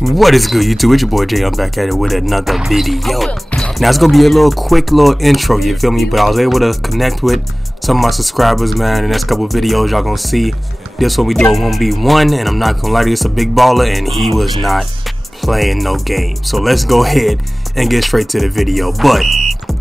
What is good, YouTube? It's your boy Jay. I'm back at it with another video. Now it's gonna be a little quick little intro. You feel me? But I was able to connect with some of my subscribers, man. The next couple videos y'all gonna see. This one we do a 1v1, and I'm not gonna lie to you, it's a big baller, and he was not playing no game. So let's go ahead and get straight to the video. But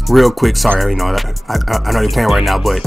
real quick, sorry, you know, I, I, I know you're playing right now, but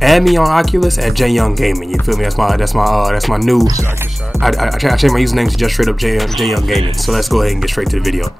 add me on Oculus at J Young Gaming. You feel me? That's my that's my uh, that's my new. I, I, I changed my username to just straight up J, J Young Gaming. So let's go ahead and get straight to the video.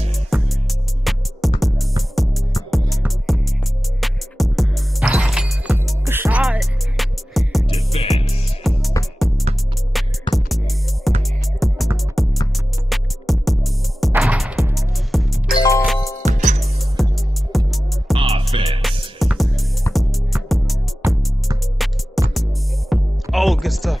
Oh, good stuff.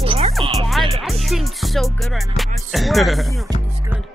Well, I don't know why, but I'm shooting so good right now. I swear I'm shooting this good.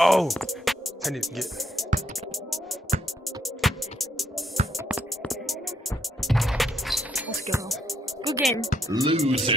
Oh, I need to get. Game. Loser.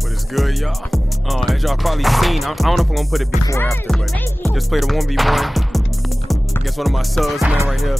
What is good, y'all? Uh, as y'all probably seen, I, I don't know if I'm gonna put it before or after, but just played a 1v1 against one of my subs, man, right here.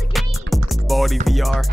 Baldy VR.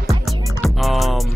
Um,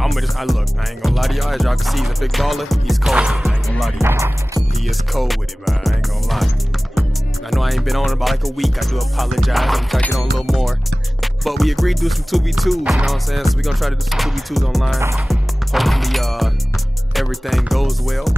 I'm gonna just, I look, I ain't gonna lie to y'all. As y'all can see, he's a big baller. He's cold. I ain't gonna lie to y'all. He is cold with it, man. I ain't gonna lie. I know I ain't been on about like a week. I do apologize. I'm trying to get on a little more. Agreed to do some 2v2s, you know what I'm saying? So we're gonna try to do some 2v2s online. Hopefully, uh, everything goes well.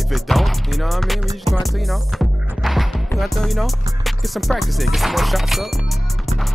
If it don't, you know what I mean? We just gonna have to, you know, we have to, you know, get some practice in, get some more shots up.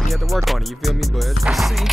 We have to work on it, you feel me? But as you can see,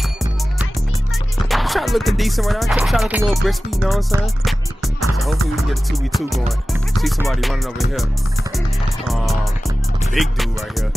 shot looking decent right now. Shot looking a little crispy, you know what I'm saying? So hopefully we can get a 2v2 going. See somebody running over here. Um, big dude right here.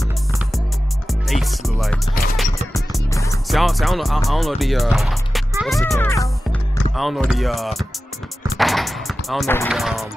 Ace look like. See, I don't, see, I don't know. I, I don't know the uh, what's it called? I don't know the uh, I don't know the um,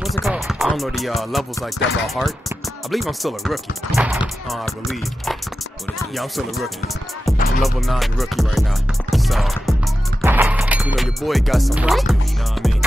what's it called? I don't know the uh, levels like that by heart. I believe I'm still a rookie. Uh, I believe. Yeah, I'm still a rookie. I'm level nine rookie right now. So, you know, your boy got some work to do. You know what I mean?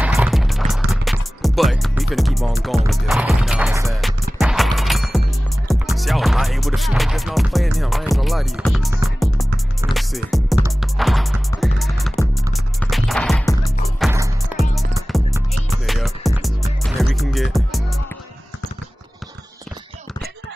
But we finna keep on going with this. You know what I'm saying? See, I was not able to shoot like this when I was playing him. I you. Let me see. There you go. We can get.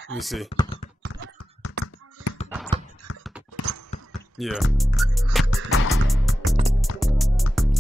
Let me see. Yeah.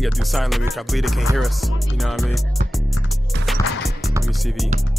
Gotta do sign language. I believe they can't hear us. You know what I mean? Let me see if he.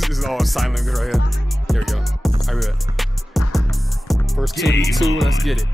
This is all silent good right here. There we go. I bet. First two, Game two, let's get it.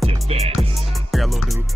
Defense. I got a little dude.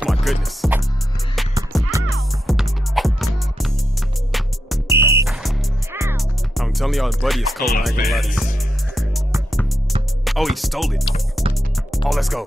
Oh my goodness. I'm telling y'all, his buddy is cold. I ain't gonna lie to you. Oh, he stole it. Oh, let's go.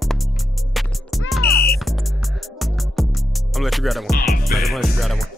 I'm gonna let you grab that one. I'm gonna let you grab that one.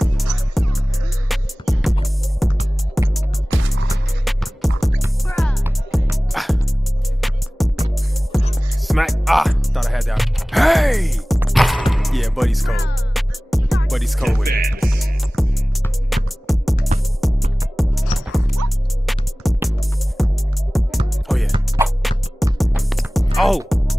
Buddy's cold. Buddy's cold with it.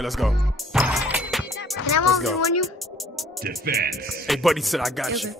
Yeah, let's go. Can I one v go. one you? Defense. Hey, buddy said I got you.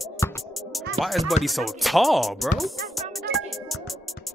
Why is buddy so tall, bro? Oh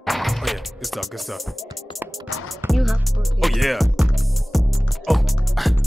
yeah, good stuff, good stuff. You have to. Oh yeah. Oh,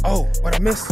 oh, what I miss?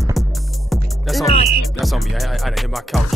That's on me. That's on me. I, I, I done hit my couch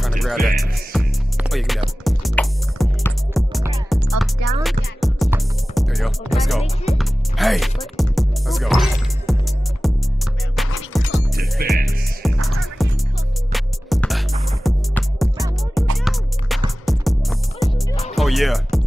trying to grab that. Oh yeah, give me that. Up down. There you go. Let's go. Hey, let's go.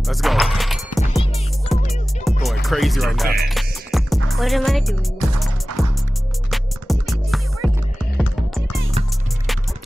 Let's go. Going crazy right now. What am I doing?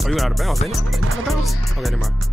Oh, you went out of bounds, ain't it? Out of bounds? Okay, never mind.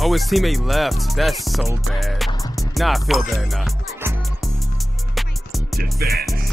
Oh, his teammate left. That's so bad. Nah, I feel bad now. Defense.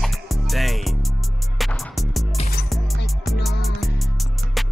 Dang.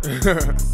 Like no.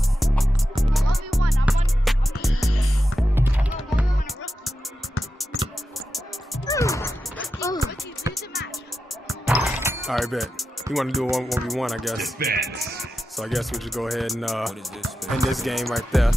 bet. You want to do a one one v one, I guess. Defense. So I guess we just go ahead and uh, this? end this game right there,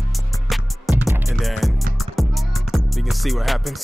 and then we can see what happens.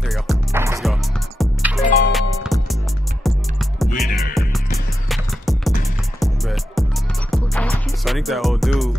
There you go. Let's go. Winner. Bet. who thank you? So I think that old dude.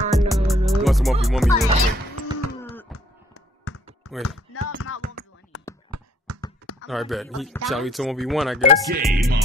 Oh no no. He wants to one v one me real quick. Wait. No, I'm not one v one All right, bet. He challenged me to one v one, I guess. Game on.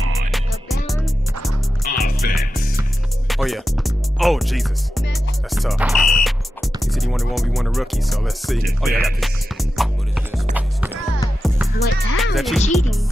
Offense. Oh yeah. Oh Jesus. That's tough. He said he wanted one v one a rookie, so let's see. Oh yeah, I got this. What is this? Space Cake? I'm ah, that you're cheating? cheating.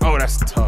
Oh, that's tough.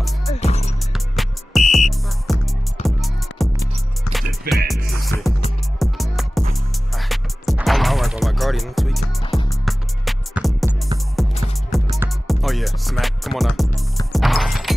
Smack. Come on now.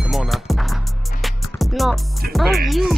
Come on now. No. Oh, you.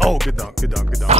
Oh, good dunk, good dunk, good dunk.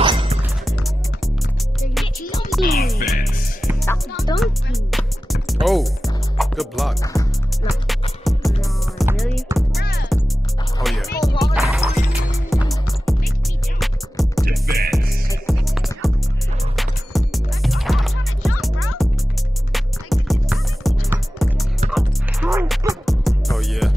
Stop dunking. Oh, good block. No,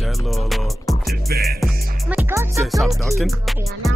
We'll take that little little. Defense. Oh my god, Say, stop stop dunking.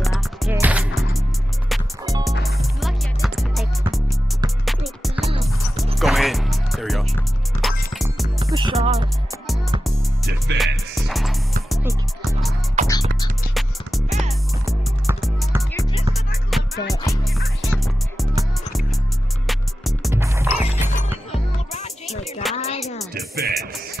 Defense.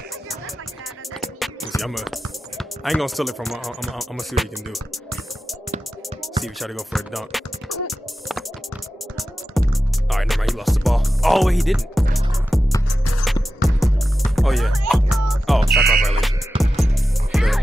See. I'm a. I ain't gonna steal it from. him. I'm. I'm, I'm gonna see what he can do. See if he try to go for a dunk. All right, never mind. He lost the ball. Oh, wait, he didn't. Oh yeah. Oh, oh shot clock violation. Good.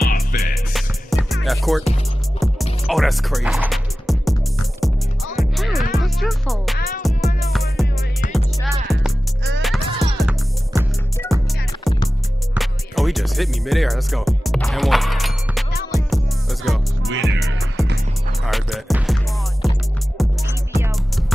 Offense. Half court. Oh, that's crazy.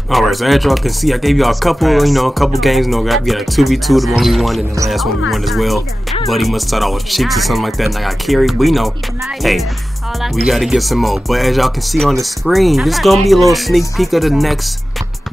Alright, so as y'all can see, I gave y'all a couple, you know, a couple games. You know, we got a 2v2, the 1v1, and the last 1v1 as well. Buddy must thought I was cheeks or something like that, and I got carried. We know, hey, we got to get some more. But as y'all can see on the screen, this is gonna be a little sneak peek of the next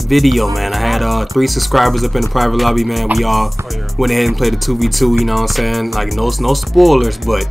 video, man. I had uh three subscribers up in the private lobby, man. We all went ahead and played the two v two. You know what I'm saying? Like no no spoilers, but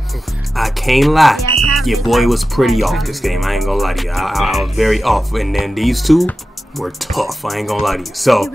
I can't lie, your boy was pretty off this game. I ain't gonna lie to you. I, I was very off, and then these two were tough. I ain't gonna lie to you. So.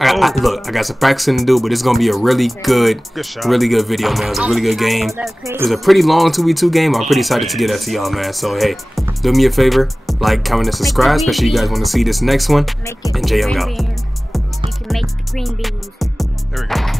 I, I, oh. look, I got some practicing to do, but it's gonna be a really good, Good really good video, man. It's a really good game. It was a pretty long 2v2 game. I'm pretty excited to get that to y'all, man. So hey, do me a favor, like, comment, and subscribe, especially you guys want to see this next one. Make it And Jay Young out. You can make the green beans. There we go.